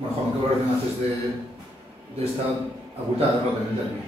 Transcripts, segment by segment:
Bueno, Juan, ¿qué valoración haces de, de esta abultada derrota en el derbi?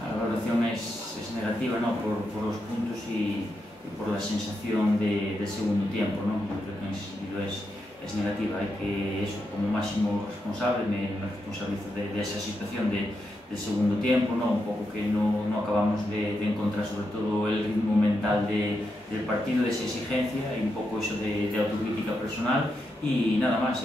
La valoración es, es negativa ¿no? por, por los puntos y, y por la sensación de, del segundo tiempo. ¿no? Creo que ese sentido es, es negativa. Hay que, eso, como máximo responsable, me, me responsabilizo de, de esa situación de, del segundo tiempo, ¿no? un pouco que no, no acabamos de, de encontrar sobre todo el ritmo mental de, del partido, de esa exigencia y un pouco eso de autocrítica personal y nada más,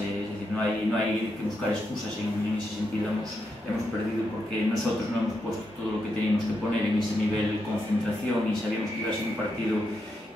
eh, es decir, no hay, no hay que buscar excusas en, en ese sentido, hemos, hemos perdido porque nosotros no hemos puesto todo lo que teníamos que poner en ese nivel de concentración y sabíamos que iba a ser un partido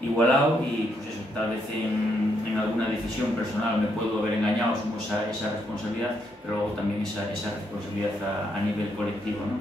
igualado y pues eso, tal vez en, en alguna decisión personal me puedo haber engañado, asumo esa, esa responsabilidad, pero también esa, esa responsabilidad a, a nivel colectivo. ¿no?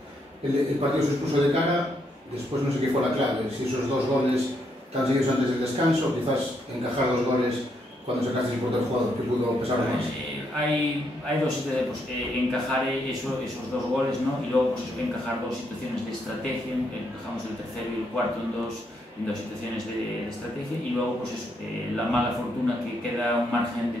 El, el partido se expuso de cara, después no sé qué fue la clave, si esos dos goles tan seguidos antes del descanso, quizás encajar dos goles cuando sacaste el portero jugador, que pudo pesar más. Eh, hay, hay dos pues, eh, encajar eso, esos dos goles, ¿no? Y luego pues, encajar dos situaciones de estrategia, encajamos el tercero y el cuarto en dos, dos situaciones de, de estrategia y luego pues eso, eh, la mala fortuna que queda un margen de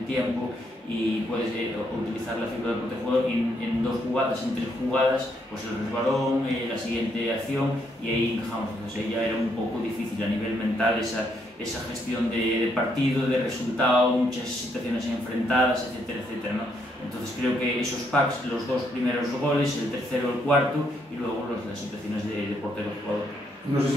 tiempo y puedes eh, utilizar la figura del protejugador en, en dos jugadas, en tres jugadas, pues el resbalón, eh, la siguiente acción y ahí encajamos. Entonces ya era un poco difícil a nivel mental esa, esa gestión de, de partido, de resultado, muchas situaciones enfrentadas, etcétera, etcétera. ¿no? Entonces creo que esos packs, los dos primeros goles, el tercero, el cuarto y luego los, las situaciones de, de portero-jugador. No sé si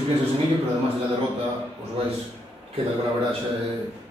piensas en ello, pero además de la derrota os vais queda con la verdad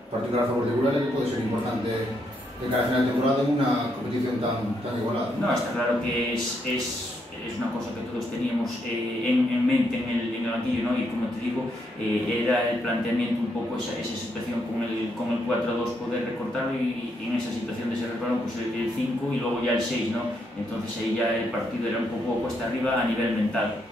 particular a favor de Gurale que puede ser importante de cara a final de temporada en una competición tan, tan igualada. No, está claro que es, es, es una cosa que todos teníamos eh, en, en, mente en el, en el banquillo, ¿no? y como te digo, eh, era el planteamiento un poco esa, esa situación con el, con el 4-2 poder recortarlo y, en esa situación de ese resbalón pues el, el 5 y luego ya el 6, ¿no? entonces ahí ya el partido era un poco cuesta arriba a nivel mental.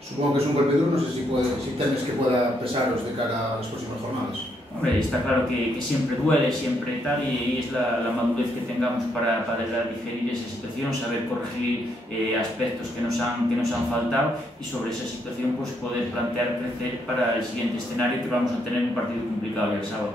Supongo que es un golpe duro, no sé si, puede, si temes que pueda pesaros de cara a las próximas jornadas. Hombre, está claro que, que siempre duele, siempre tal, y ahí es la, la madurez que tengamos para, para digerir esa situación, saber corregir eh, aspectos que nos, han, que nos han faltado y sobre esa situación pues poder plantear crecer para el siguiente escenario que vamos a tener un partido complicado el sábado.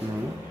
Bueno.